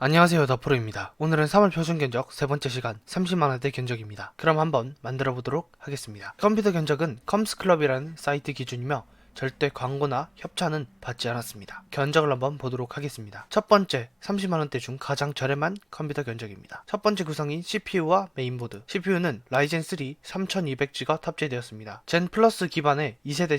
안녕하세요 더프로입니다. 오늘은 3월 표준 견적 세 번째 시간 30만원대 견적입니다. 그럼 한번 만들어 보도록 하겠습니다. 컴퓨터 견적은 컴스클럽이라는 사이트 기준이며 절대 광고나 협찬은 받지 않았습니다. 견적을 한번 보도록 하겠습니다. 첫 번째 30만원대 중 가장 저렴한 컴퓨터 견적입니다. 첫 번째 구성인 CPU와 메인보드 CPU는 라이젠 3 3200G가 탑재되었습니다. 젠 플러스 기반의 2세대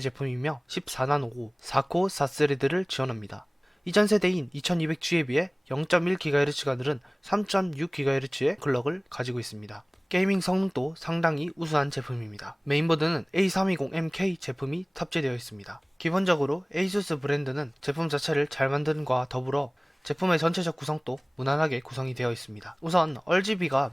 제품이며 14나노고 4코어 4스레드를 지원합니다. 이전 세대인 2200G에 비해 0.1GHz가 늘은 3.6GHz의 클럭을 가지고 있습니다. 게이밍 성능도 상당히 우수한 제품입니다. 메인보드는 A320MK 제품이 탑재되어 있습니다. 기본적으로 ASUS 브랜드는 제품 자체를 잘 것과 더불어 제품의 전체적 구성도 무난하게 구성이 되어 있습니다. 우선 RGB가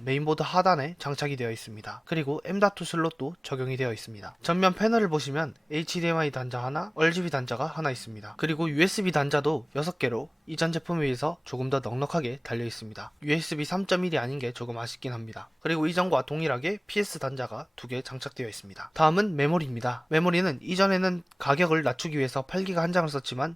메인보드 하단에 장착이 되어 있습니다. 그리고 M.2 슬롯도 적용이 되어 있습니다. 전면 패널을 보시면 HDMI 단자 하나, RGB 단자가 하나 있습니다. 그리고 USB 단자도 6개로 이전 제품에 비해서 조금 더 넉넉하게 달려 있습니다. USB 3.1이 아닌 게 조금 아쉽긴 합니다. 그리고 이전과 동일하게 PS 단자가 두 개 장착되어 있습니다. 다음은 메모리입니다. 메모리는 이전에는 가격을 낮추기 위해서 8기가 한 장을 썼지만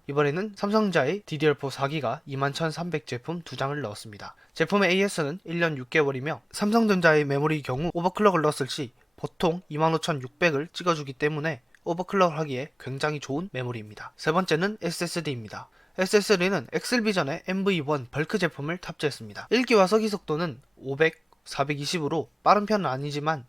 이번에는 삼성자의 DDR4 4기가 21,300 제품 두 장을 넣었습니다. 제품의 AS는 1년 6개월이며 삼성전자의 메모리 경우 오버클럭을 넣었을 시 보통 25,600을 찍어주기 때문에 오버클럭을 하기에 굉장히 좋은 메모리입니다. 세 번째는 SSD입니다. SSD는 엑셀비전의 MV1 벌크 제품을 탑재했습니다. 1기와 서기 속도는 500, 420으로 빠른 편은 아니지만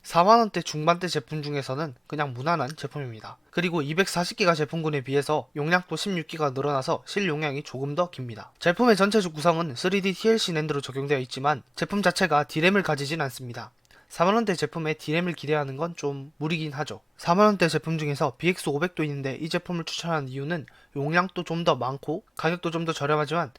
4만원대 중반대 제품 중에서는 그냥 무난한 제품입니다. 그리고 240기가 제품군에 비해서 용량도 16기가 늘어나서 실용량이 조금 더 깁니다. 제품의 전체적 구성은 3D TLC 낸드로 적용되어 있지만 제품 자체가 D램을 가지진 않습니다. 4만원대 제품에 D램을 기대하는 건 좀 무리긴 하죠. 4만원대 제품 중에서 BX500도 있는데 이 제품을 추천하는 이유는 용량도 좀 더 많고 가격도 좀 더 저렴하지만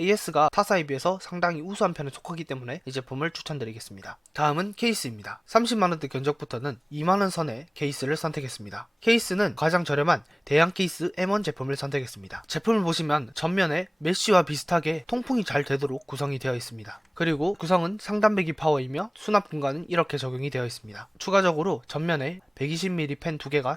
AS가 타사에 비해서 상당히 우수한 편에 속하기 때문에 이 제품을 추천드리겠습니다. 다음은 케이스입니다. 30만원대 견적부터는 2만원 선의 케이스를 선택했습니다. 케이스는 가장 저렴한 대양 케이스 M1 제품을 선택했습니다. 제품을 보시면 전면에 메쉬와 비슷하게 통풍이 잘 되도록 구성이 되어 있습니다. 그리고 구성은 상단배기 파워이며 수납 공간은 이렇게 적용이 되어 있습니다. 추가적으로 전면에 120mm 펜두 개가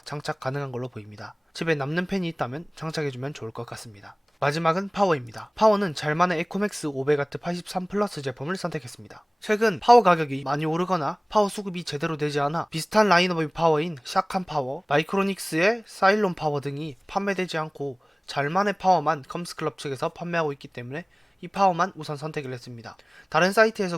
장착 가능한 걸로 보입니다. 집에 남는 펜이 있다면 장착해주면 좋을 것 같습니다. 마지막은 파워입니다. 파워는 잘만의 에코맥스 500W 83 플러스 제품을 선택했습니다. 최근 파워 가격이 많이 오르거나 파워 수급이 제대로 되지 않아 비슷한 라인업의 파워인 샤칸 파워, 마이크로닉스의 사일론 파워 등이 판매되지 않고 잘만의 파워만 컴스클럽 측에서 판매하고 있기 때문에 이 파워만 우선 선택을 했습니다. 다른 사이트에서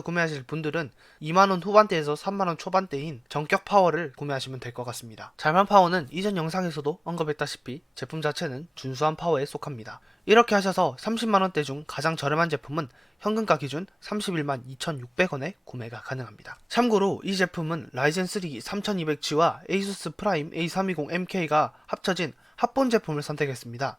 구매하실 분들은 2만원 후반대에서 3만원 초반대인 정격 파워를 구매하시면 될 것 같습니다. 잘만 파워는 이전 영상에서도 언급했다시피 제품 자체는 준수한 파워에 속합니다. 이렇게 하셔서 30만원대 중 가장 저렴한 제품은 현금가 기준 31만 2,600원에 구매가 가능합니다. 참고로 이 제품은 라이젠 3 3200G와 ASUS 프라임 A320MK가 합쳐진 합본 제품을 선택했습니다.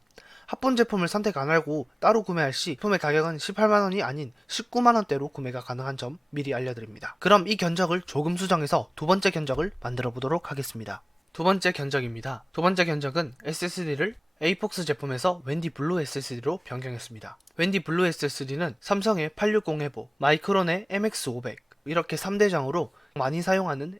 합본 제품을 선택 안 하고 따로 구매할 시 제품의 가격은 18만원이 아닌 19만원대로 구매가 가능한 점 미리 알려드립니다. 그럼 이 견적을 조금 수정해서 두 번째 견적을 만들어 보도록 하겠습니다. 두 번째 견적입니다. 두 번째 견적은 SSD를 에이폭스 제품에서 웬디 블루 SSD로 변경했습니다. 웬디 블루 SSD는 삼성의 860 에보, 마이크론의 MX500 이렇게 3대장으로 많이 사용하는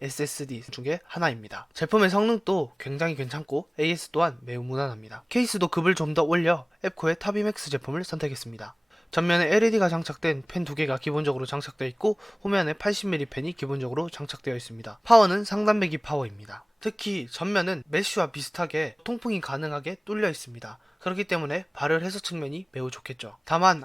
SSD 중에 하나입니다. 제품의 성능도 굉장히 괜찮고 AS 또한 매우 무난합니다. 케이스도 급을 좀 더 올려 앱코의 타비맥스 제품을 선택했습니다. 전면에 LED가 장착된 펜 두 개가 기본적으로 장착되어 있고 후면에 80mm 펜이 기본적으로 장착되어 있습니다. 파워는 상단배기 파워입니다. 특히 전면은 메쉬와 비슷하게 통풍이 가능하게 뚫려 있습니다. 그렇기 때문에 발열해서 측면이 매우 좋겠죠. 다만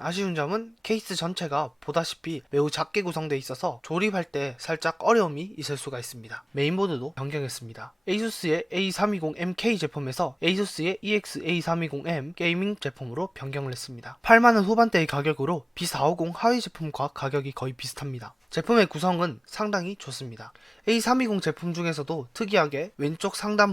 아쉬운 점은 케이스 전체가 보다시피 매우 작게 구성되어 있어서 조립할 때 살짝 어려움이 있을 수가 있습니다. 메인보드도 변경했습니다. ASUS의 A320MK 제품에서 ASUS의 EX A320M 게이밍 제품으로 변경을 했습니다. 8만원 후반대의 가격으로 B450 하위 제품과 가격이 거의 비슷합니다. 제품의 구성은 상당히 좋습니다. A320 제품 중에서도 특이하게 왼쪽 상단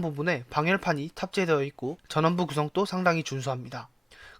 부분에 방열판이 탑재되어 있고 전원부 구성도 상당히 준수합니다.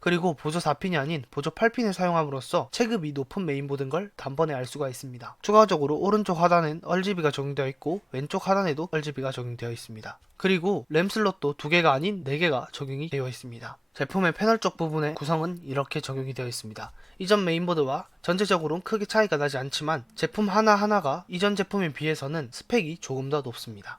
그리고 보조 4핀이 아닌 보조 8핀을 사용함으로써 체급이 높은 메인보드인 걸 단번에 알 수가 있습니다. 추가적으로 오른쪽 하단엔 RGB가 적용되어 있고 왼쪽 하단에도 RGB가 적용되어 있습니다. 그리고 램 슬롯도 2개가 아닌 4개가 적용이 되어 있습니다. 제품의 패널 쪽 부분의 구성은 이렇게 적용이 되어 있습니다. 이전 메인보드와 전체적으로는 크게 차이가 나지 않지만 제품 하나하나가 이전 제품에 비해서는 스펙이 조금 더 높습니다.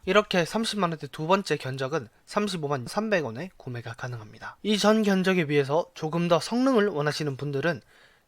이렇게 30만원대 두 번째 견적은 35만 300원에 구매가 가능합니다. 이전 견적에 비해서 조금 더 성능을 원하시는 분들은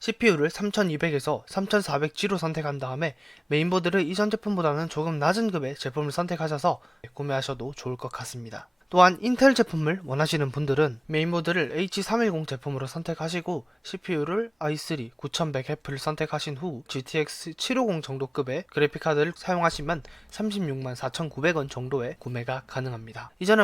CPU를 3200에서 3400G로 선택한 다음에 메인보드를 이전 제품보다는 조금 낮은 급의 제품을 선택하셔서 구매하셔도 좋을 것 같습니다. 또한 인텔 제품을 원하시는 분들은 메인보드를 H310 제품으로 선택하시고 CPU를 i3 9100F를 선택하신 후 GTX 750 정도급의 그래픽카드를 사용하시면 36만 4,900원 정도의 구매가 가능합니다. 이전에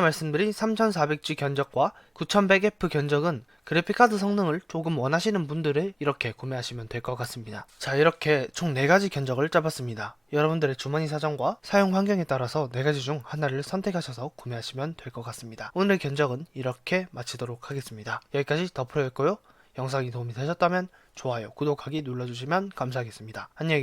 말씀드린 3400G 견적과 9100F 견적은 그래픽카드 성능을 조금 원하시는 분들을 이렇게 구매하시면 될 것 같습니다. 자 이렇게 총 4가지 견적을 짜봤습니다. 여러분들의 주머니 사정과 사용 환경에 따라서 4가지 중 하나를 선택하셔서 구매하시면 될 것 같습니다. 오늘 견적은 이렇게 마치도록 하겠습니다. 여기까지 더프로였고요. 영상이 도움이 되셨다면 좋아요, 구독하기 눌러주시면 감사하겠습니다. 안녕히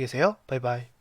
계세요. 바이바이.